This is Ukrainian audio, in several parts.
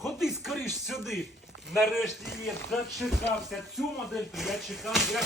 Ходи скоріш сюди. Нарешті я дочекався. Цю модельку я чекав як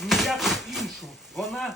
ніяку, іншу. Вона,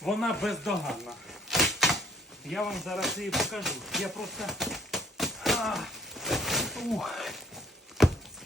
вона бездоганна. Я вам зараз її покажу. Я просто. А, ух.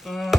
А.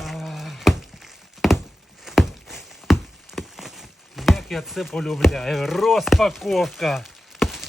Як я це полюбляю. Розпаковка.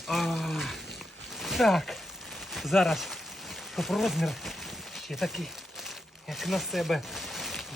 А, так. Зараз, щоб розмір ще такий, як на себе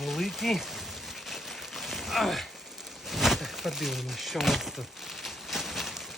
великий. Так, подивимось, що у нас тут.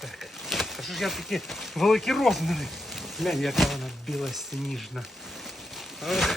Так. А що ж я такі великі розміри? Глянь, яка вона білосніжна. Ох.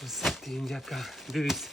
Красотень яка. Дивись.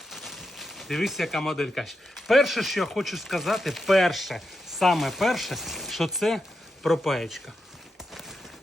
Дивись, яка моделька. Перше, що я хочу сказати, перше, саме перше, що це пропаєчка.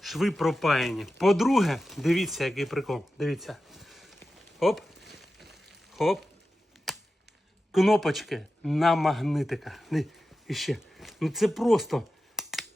Шви пропаяні. По-друге, дивіться, який прикол. Дивіться. Хоп. Хоп. Кнопочки на магнитиках. І ще. Ну це просто.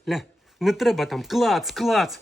Ля, не треба там клац, клац.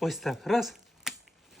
Ось так. Раз.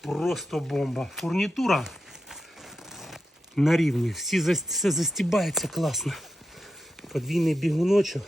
Просто бомба. Фурнітура на рівні. Всі все застібається класно. Подвійний бігуночок.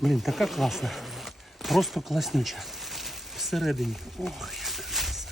Блін, така класна. Просто класнюча. Всередині. Ох, краса.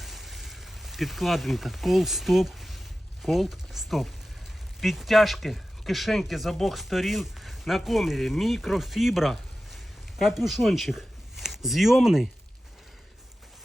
Підкладинка. Cold стоп. Cold стоп. Підтяжки, кишеньки з обох сторін. На комірі мікрофібра. Капюшончик. Зйомний.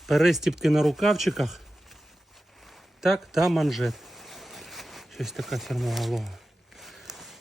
Перестіпки на рукавчиках. Так, та манжет. Щось така фірмова лога.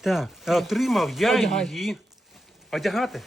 Так, отримав я Одягай. її. Одягати?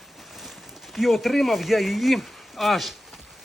І отримав я її аж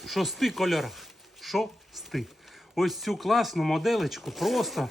в шести кольорах. Шости. Ось цю класну моделечку просто.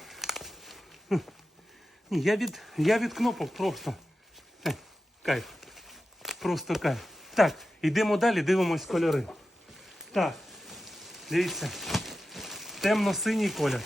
Я від, я від кнопок просто. Е, кайф. Просто кайф. Так, йдемо далі, дивимось кольори. Так, дивіться. Темно-синій колір.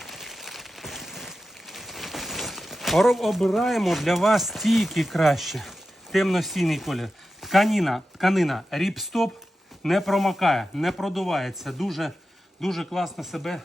Обираємо для вас тільки краще. Темно-синій колір. Тканіна, тканина ріпстоп не промокає, не продувається. Дуже, дуже класно себе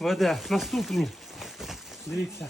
веде. Наступний. Дивіться.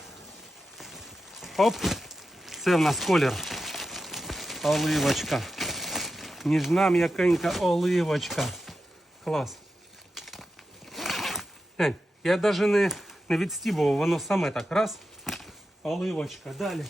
Оп. Це в нас колір. Оливочка. Ніжна м'якенька оливочка. Клас. Глянь, я навіть не, не відстібував, воно саме так. Раз. Оливочка. Далі?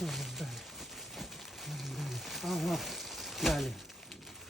Далі, далі. Ага. Далі.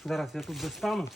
Зараз я тут достану.